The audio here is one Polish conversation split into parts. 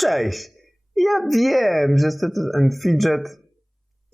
Cześć! Ja wiem, że Status and Fidget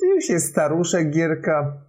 to już jest staruszek gierka.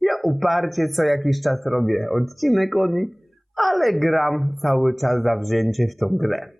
Ja uparcie co jakiś czas robię odcinek o niej, ale gram cały czas zawzięcie w tą grę.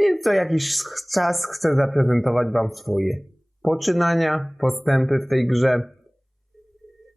Więc co jakiś czas chcę zaprezentować Wam swoje poczynania, postępy w tej grze.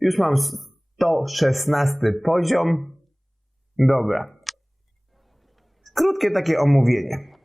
Już mam 116 poziom. Dobra. Krótkie takie omówienie.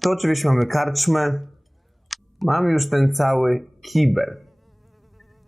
Tu oczywiście mamy karczmę. Mamy już ten cały kibel.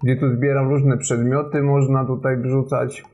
Gdzie tu zbieram różne przedmioty, można tutaj wrzucać.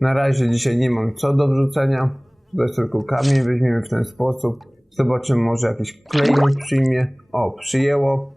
Na razie dzisiaj nie mam co do wrzucenia. Jest tylko kamień, weźmiemy w ten sposób. Zobaczymy, może jakiś klejnot przyjmie. O, przyjęło.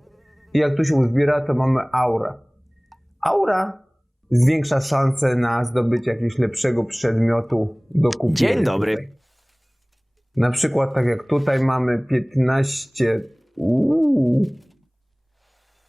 I jak tu się uzbiera, to mamy aurę. Aura zwiększa szanse na zdobycie jakiegoś lepszego przedmiotu do kupienia. Dzień dobry. Na przykład tak jak tutaj mamy 15. Uuu.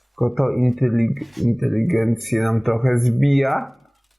Tylko to intelig- inteligencję nam trochę zbija,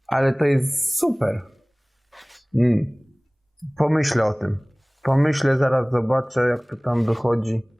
ale to jest super. Mm. Pomyślę o tym. Pomyślę, zaraz zobaczę jak to tam wychodzi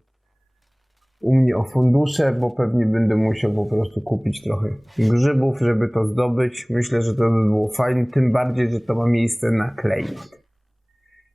u mnie o fundusze, bo pewnie będę musiał po prostu kupić trochę grzybów, żeby to zdobyć. Myślę, że to by było fajne, tym bardziej, że to ma miejsce na klejnot.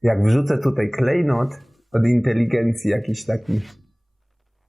Jak wrzucę tutaj klejnot od inteligencji jakiś taki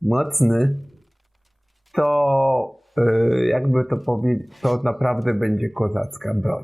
mocny, to yy, jakby to powiedzieć, to naprawdę będzie kozacka broń.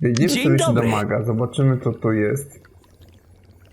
Wejdziemy Dzień sobie się do dobry. maga, zobaczymy co tu jest.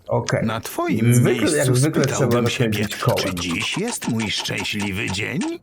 Okej. Na twoim Zwykle- jak miejscu zwykle trzeba siebie, kołem. czy dziś jest mój szczęśliwy dzień?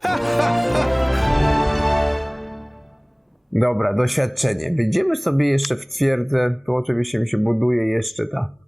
Dobra, doświadczenie. Wejdziemy sobie jeszcze w twierdzę. Tu oczywiście mi się buduje jeszcze ta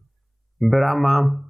brama.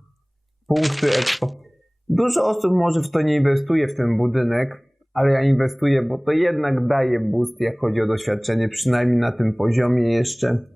Punkty expo. Dużo osób może w to nie inwestuje w ten budynek, ale ja inwestuję, bo to jednak daje boost, jak chodzi o doświadczenie, przynajmniej na tym poziomie jeszcze.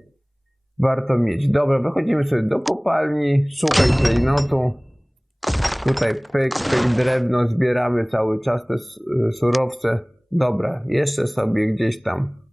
Warto mieć. Dobra, wychodzimy sobie do kopalni, szukaj klejnotu. Tutaj pyk, pyk, drewno, zbieramy cały czas te surowce. Dobra, jeszcze sobie gdzieś tam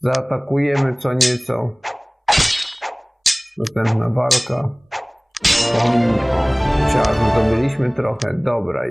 zaatakujemy co nieco. Następna walka. Pomni, o, ciach, zdobyliśmy trochę, dobra.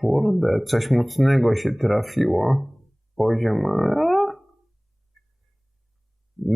Kurde, coś mocnego się trafiło. Poziom...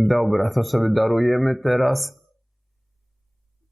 Dobra, to sobie darujemy teraz.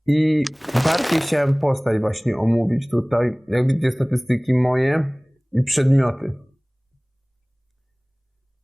I bardziej chciałem postać właśnie omówić tutaj. Jak widzicie statystyki moje i przedmioty.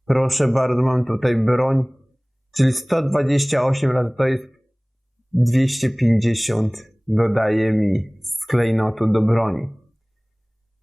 Proszę bardzo, mam tutaj broń, czyli 128 razy to jest 250 dodaje mi z klejnotu do broni.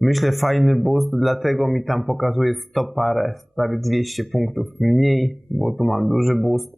Myślę fajny boost, dlatego mi tam pokazuje 100 parę, prawie 200 punktów mniej, bo tu mam duży boost.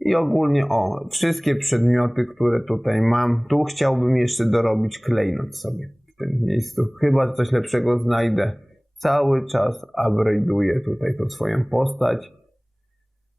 I ogólnie o, wszystkie przedmioty, które tutaj mam, tu chciałbym jeszcze dorobić klejnot sobie w tym miejscu. Chyba coś lepszego znajdę. Cały czas upgrade'uję tutaj tą swoją postać.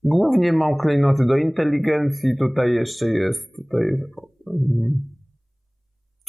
Głównie mam klejnoty do inteligencji, tutaj jeszcze jest, tutaj jest mm,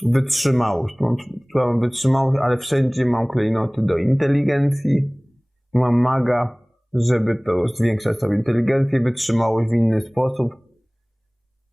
wytrzymałość. Mam, tu mam wytrzymałość, ale wszędzie mam klejnoty do inteligencji. Mam maga, żeby to zwiększać sobie inteligencję, wytrzymałość w inny sposób.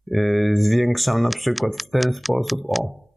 Yy, zwiększam na przykład w ten sposób, o,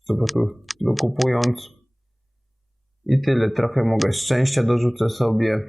sobie tu dokupując. I tyle, trochę mogę szczęścia dorzucę sobie.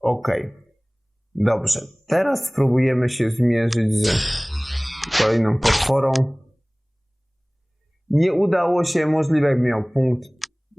Ok. Dobrze. Teraz spróbujemy się zmierzyć z kolejną potworą. Nie udało się, możliwe jakby miał punkt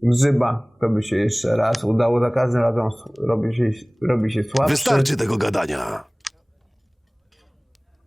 grzyba, to by się jeszcze raz udało. Za każdym razem robi się, robi się słabszy. Wystarczy tego gadania.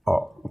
O.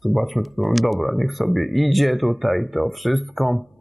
Zobaczmy, mam. Dobra, niech sobie idzie tutaj to wszystko.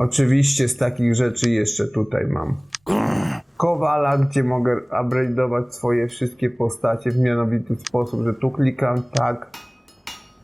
Oczywiście z takich rzeczy jeszcze tutaj mam Kowala, gdzie mogę upgrade'ować swoje wszystkie postacie w mianowity sposób, że tu klikam tak.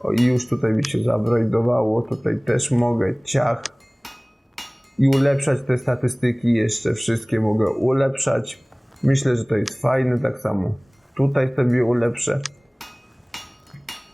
O i już tutaj mi się zaupgrade'owało. Tutaj też mogę ciach. I ulepszać te statystyki jeszcze wszystkie mogę ulepszać. Myślę, że to jest fajne, tak samo tutaj sobie ulepszę.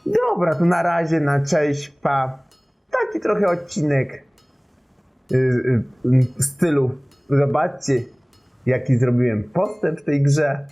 Dobra, to na razie, na cześć, pa. Taki trochę odcinek stylu. Zobaczcie, jaki zrobiłem postęp w tej grze,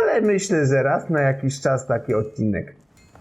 ale myślę, że raz na jakiś czas taki odcinek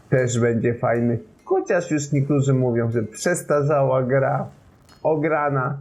też będzie fajny. Chociaż już niektórzy mówią, że przestarzała gra, ograna,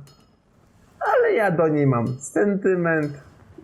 ale ja do niej mam sentyment.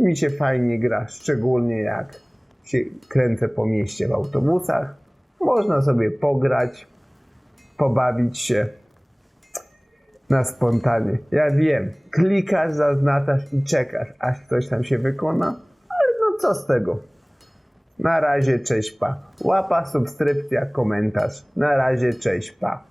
Mi się fajnie gra, szczególnie jak się kręcę po mieście w autobusach. Można sobie pograć, pobawić się na spontanie. Ja wiem, klikasz, zaznaczasz i czekasz, aż coś tam się wykona, ale no co z tego? Na razie, cześć pa. Łapa, subskrypcja, komentarz. Na razie, cześć pa.